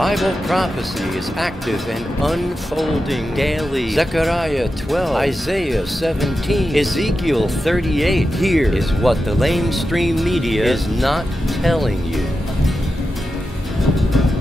Bible prophecy is active and unfolding daily. Zechariah 12, Isaiah 17, Ezekiel 38. Here is what the lamestream media is not telling you.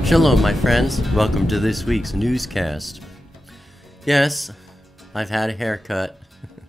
Shalom, my friends. Welcome to this week's newscast. Yes, I've had a haircut.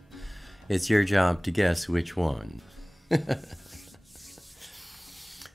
it's your job to guess which one.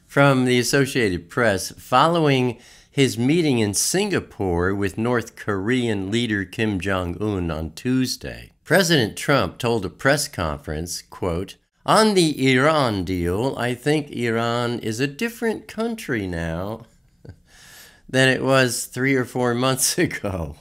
From the Associated Press, following his meeting in Singapore with North Korean leader Kim Jong un on Tuesday, President Trump told a press conference, quote, On the Iran deal, I think Iran is a different country now than it was three or four months ago.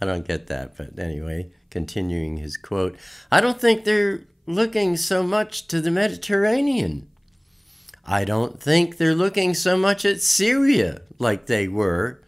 I don't get that, but anyway, continuing his quote, I don't think they're looking so much to the Mediterranean. I don't think they're looking so much at Syria like they were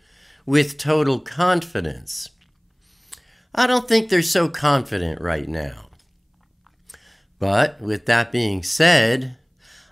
with total confidence. I don't think they're so confident right now. But with that being said,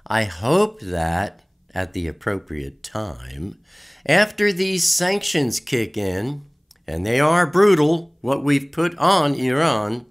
I hope that at the appropriate time, after these sanctions kick in, and they are brutal, what we've put on Iran,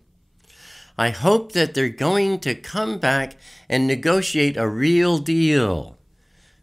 I hope that they're going to come back and negotiate a real deal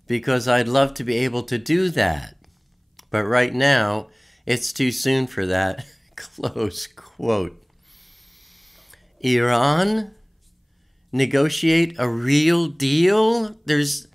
because I'd love to be able to do that. But right now, it's too soon for that. Close quote. Iran negotiate a real deal? There's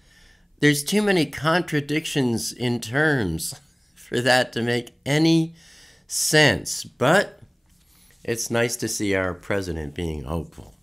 there's too many contradictions in terms for that to make any sense. But it's nice to see our president being hopeful.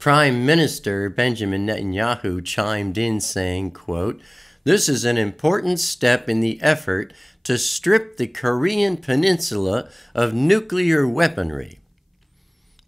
Prime Minister Benjamin Netanyahu chimed in saying, quote, This is an important step in the effort to strip the Korean peninsula of nuclear weaponry.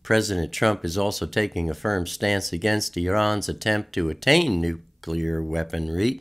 President Trump is also taking a firm stance against Iran's attempt to attain nuclear weaponry,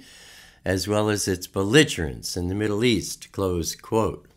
as well as its belligerence in the Middle East. Close quote.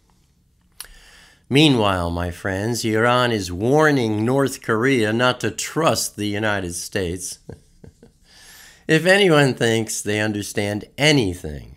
Meanwhile, my friends, Iran is warning North Korea not to trust the United States. if anyone thinks they understand anything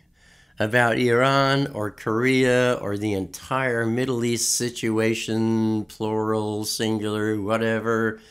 about Iran or Korea or the entire Middle East situation, plural, singular, whatever,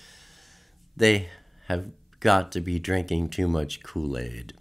they have got to be drinking too much Kool Aid.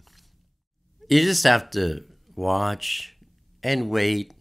You just have to watch and wait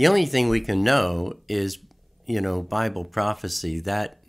the only thing we can know is, you know, Bible prophecy that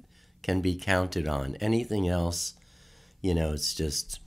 can be counted on. Anything else, you know, it's just,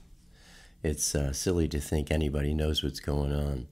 it's uh, silly to think anybody knows what's going on.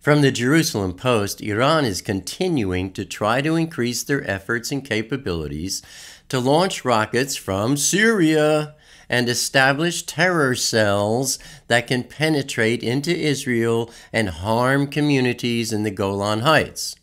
From the Jerusalem Post, Iran is continuing to try to increase their efforts and capabilities to launch rockets from Syria and establish terror cells that can penetrate into Israel and harm communities in the Golan Heights.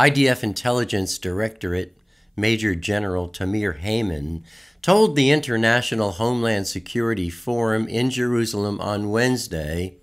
IDF Intelligence Directorate Major General Tamir Hayman told the International Homeland Security Forum in Jerusalem on Wednesday,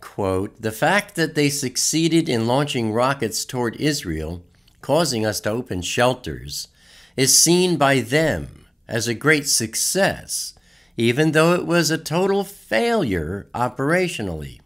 quote, "The fact that they succeeded in launching rockets toward Israel, causing us to open shelters, is seen by them as a great success, even though it was a total failure operationally."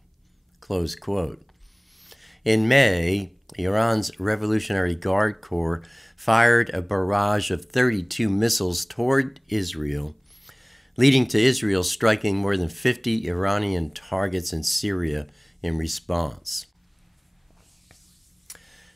Close quote. In May, Iran's Revolutionary Guard Corps fired a barrage of 32 missiles toward Israel, leading to Israel striking more than 50 Iranian targets in Syria in response.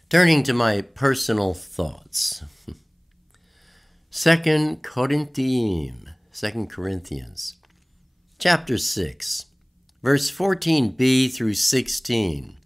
Turning to my personal thoughts. Second Corinthians, Second Corinthians, chapter 6, verse 14b through 16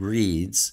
reads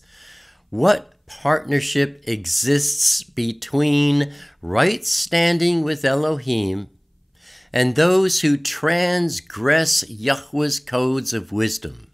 What partnership exists between right standing with Elohim and those who transgress Yahweh's codes of wisdom?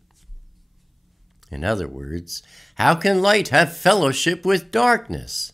In other words, how can light have fellowship with darkness?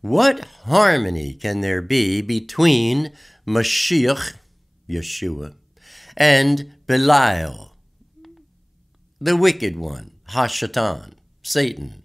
What harmony can there be between Mashiach, Yeshua, and Belial, the wicked one? Hashatan, Satan.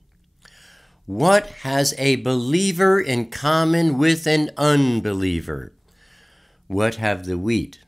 What has a believer in common with an unbeliever? What have the wheat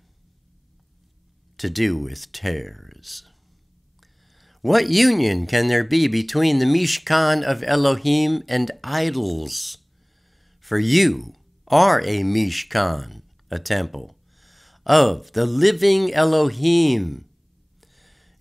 to do with tares? What union can there be between the Mishkan of Elohim and idols? For you are a Mishkan, a temple, of the living Elohim.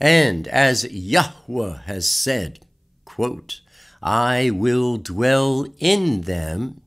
And as Yahweh has said, quote, I will dwell in them,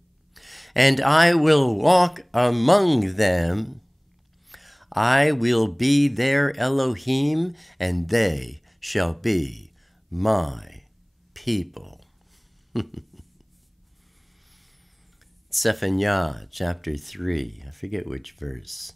and I will walk among them. I will be their Elohim, and they shall be my people. Zephaniah chapter 3, I forget which verse.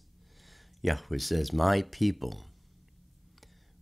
Yahweh says, My people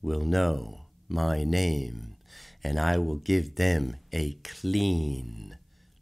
will know my name and I will give them a clean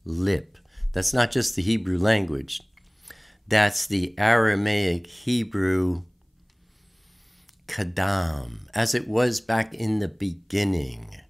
lip. That's not just the Hebrew language, that's the Aramaic Hebrew Qaddam, as it was back in the beginning,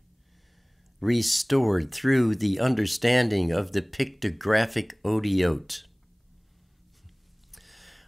restored through the understanding of the pictographic Otiot.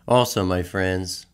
Also, my friends,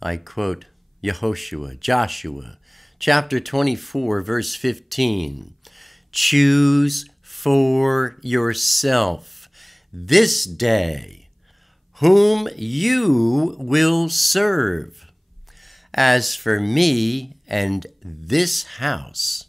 I quote Yehoshua, Joshua, chapter 24, verse 15. Choose for yourself this day whom you will serve. As for me and this house,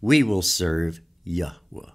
we will serve Yahweh.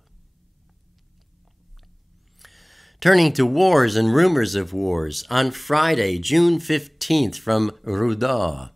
Turning to wars and rumors of wars, on Friday, June 15th, from Rudaw,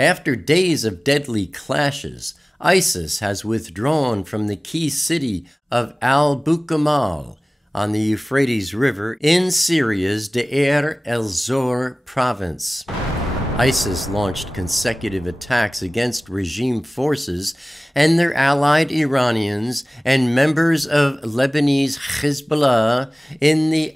after days of deadly clashes, ISIS has withdrawn from the key city of Al Bukamal on the Euphrates River in Syria's Deir el Zor province. ISIS launched consecutive attacks against regime forces and their allied Iranians and members of Lebanese Hezbollah in the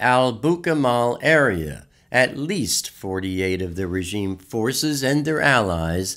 Al Bukamal area at least 48 of the regime forces and their allies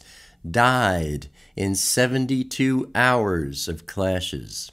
died in 72 hours of clashes.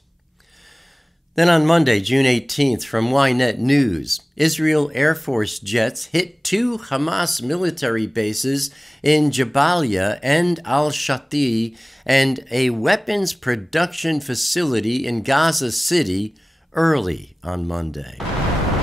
Then on Monday, June 18th, from Ynet News, Israel Air Force jets hit two Hamas military bases in Jabalia and Al Shati and a weapons production facility in Gaza City early on Monday.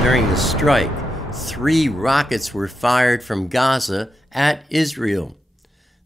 During the strike, three rockets were fired from Gaza at Israel.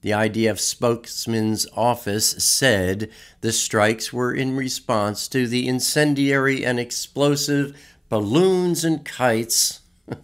The IDF spokesman's office said the strikes were in response to the incendiary and explosive balloons and kites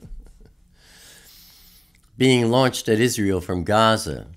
being launched at Israel from Gaza.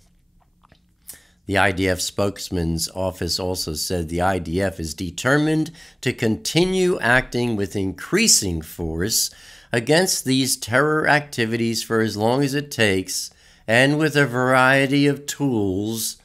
The IDF spokesman's office also said the IDF is determined to continue acting with increasing force against these terror activities for as long as it takes and with a variety of tools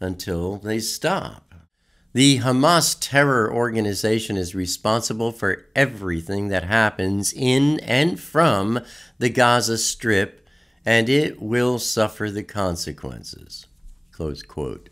until they stop. The Hamas terror organization is responsible for everything that happens in and from the Gaza Strip, and it will suffer the consequences. Close quote.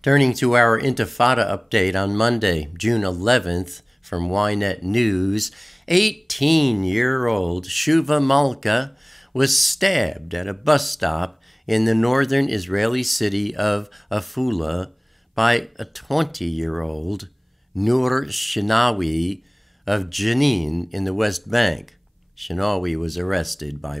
Turning to our Intifada update on Monday, June 11th, from Ynet News, 18 year old Shuva Malka was stabbed at a bus stop in the northern Israeli city of Afula by a 20 year old Nur Shinawi of Jenin in the West Bank. Shinawi was arrested by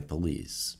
police.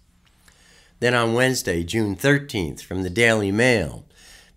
Then on Wednesday, June 13th, from the Daily Mail,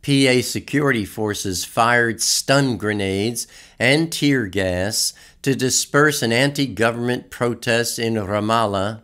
PA security forces fired stun grenades and tear gas to disperse an anti government protest in Ramallah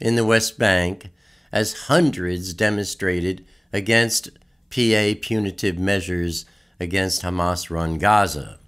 in the West Bank as hundreds demonstrated against PA punitive measures against Hamas run Gaza.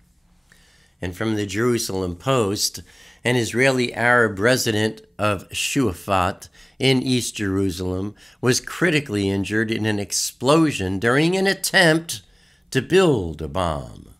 And from the Jerusalem Post, an Israeli Arab resident of Shuafat in East Jerusalem, was critically injured in an explosion during an attempt to build a bomb.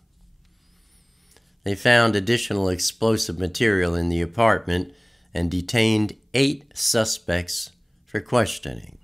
They found additional explosive material in the apartment and detained eight suspects for questioning.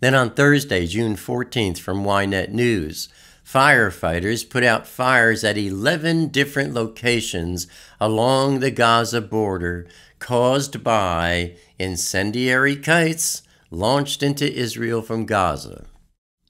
Then on Thursday, June 14th, from Ynet News, firefighters put out fires at 11 different locations along the Gaza border caused by incendiary kites launched into Israel from Gaza.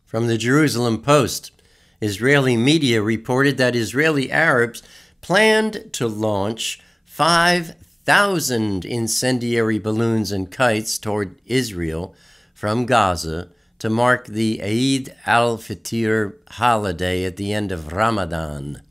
From the Jerusalem Post, Israeli media reported that Israeli Arabs planned to launch 5,000 incendiary balloons and kites toward Israel from Gaza to mark the Eid al Fitr holiday at the end of Ramadan.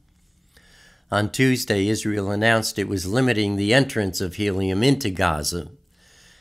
On Tuesday, Israel announced it was limiting the entrance of helium into Gaza.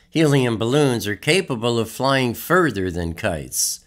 Helium balloons are capable of flying further than kites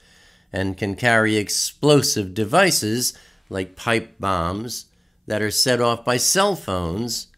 and can carry explosive devices like pipe bombs that are set off by cell phones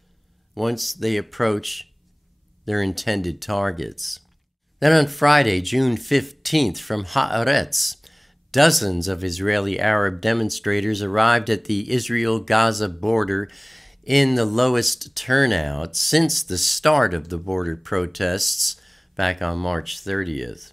once they approach their intended targets. Then on Friday, June 15th, from Haaretz, dozens of Israeli Arab demonstrators arrived at the Israel Gaza border in the lowest turnout since the start of the border protests back on March 30th.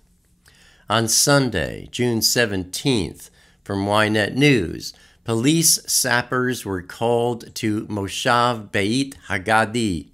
On Sunday, June 17th, from Ynet News, police sappers were called to Moshav Beit Hagadi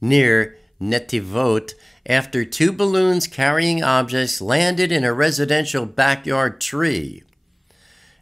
near Netivot after two balloons carrying objects landed in a residential backyard tree.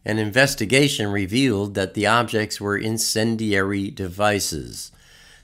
An investigation revealed that the objects were incendiary devices.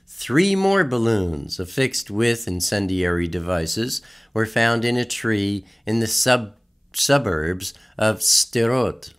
Three more balloons affixed with incendiary devices were found in a tree in the sub- suburbs of Sderot.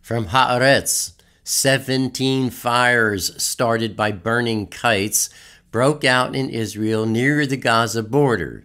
From Haaretz, 17 fires started by burning kites broke out in Israel near the Gaza border.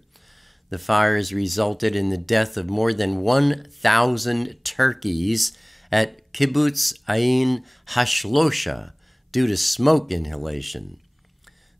The fires resulted in the death of more than 1,000 turkeys at Kibbutz Ain Hashlosha, due to smoke inhalation.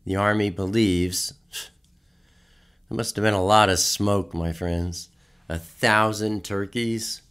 The Army believes there must have been a lot of smoke, my friends. A thousand turkeys.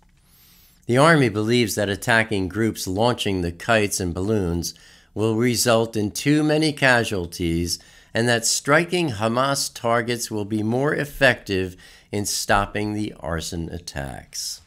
The Army believes that attacking groups launching the kites and balloons will result in too many casualties and that striking Hamas targets will be more effective in stopping the arson attacks.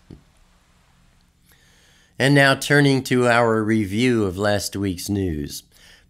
And now turning to our review of last week's news.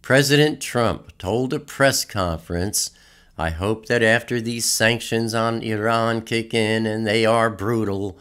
President Trump told a press conference I hope that after these sanctions on Iran kick in and they are brutal,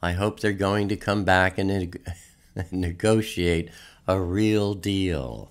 I hope they're going to come back and neg- negotiate a real deal.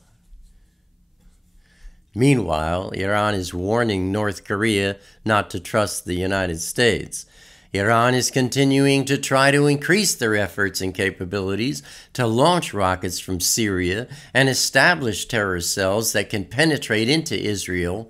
Meanwhile, Iran is warning North Korea not to trust the United States. Iran is continuing to try to increase their efforts and capabilities to launch rockets from Syria and establish terror cells that can penetrate into Israel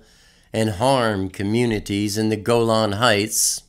and harm communities in the Golan Heights.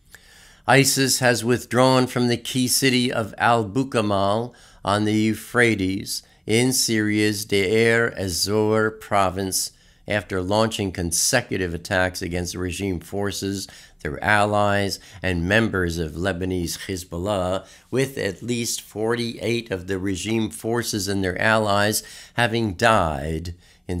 ISIS has withdrawn from the key city of Al Bukamal on the Euphrates in Syria's Deir ez-Zor province after launching consecutive attacks against regime forces, their allies, and members of Lebanese Hezbollah, with at least 48 of the regime forces and their allies having died in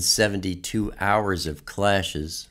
72 hours of clashes.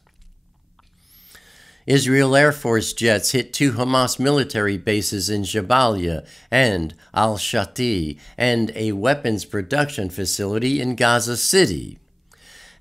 Israel Air Force jets hit two Hamas military bases in Jabalia and Al Shati and a weapons production facility in Gaza City.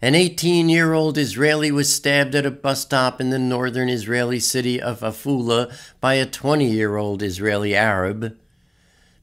An 18 year old Israeli was stabbed at a bus stop in the northern Israeli city of Afula by a 20 year old Israeli Arab.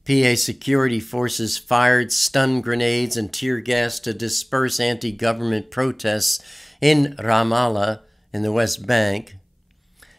PA security forces fired stun grenades and tear gas to disperse anti government protests in Ramallah in the West Bank.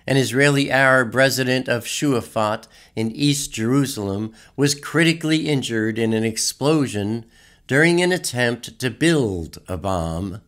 An Israeli Arab resident of Shuafat in East Jerusalem was critically injured in an explosion during an attempt to build a bomb.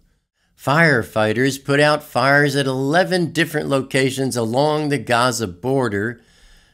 Firefighters put out fires at 11 different locations along the Gaza border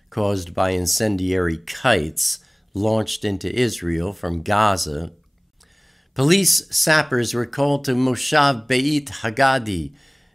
caused by incendiary kites launched into Israel from Gaza. Police sappers were called to Moshav Beit Hagadi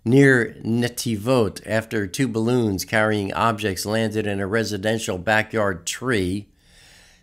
near Netivot after two balloons carrying objects landed in a residential backyard tree.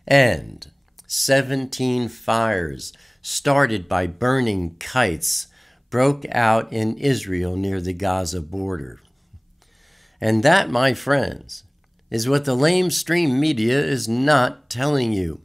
And 17 fires started by burning kites broke out in Israel near the Gaza border. And that, my friends, is what the lamestream media is not telling you.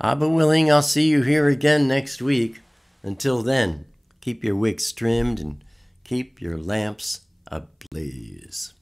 Abba willing, I'll see you here again next week. Until then, keep your wicks trimmed and Keep your lamps ablaze.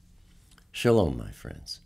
Shalom, my friends.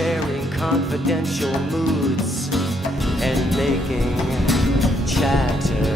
Sharing confidential moods and making chatter.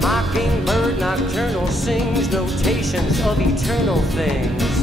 Mockingbird nocturnal sings notations of eternal things.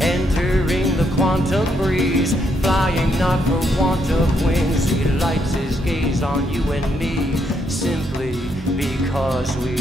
Entering the quantum breeze, flying not for want of wings. He lights his gaze on you and me simply because we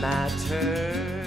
matter.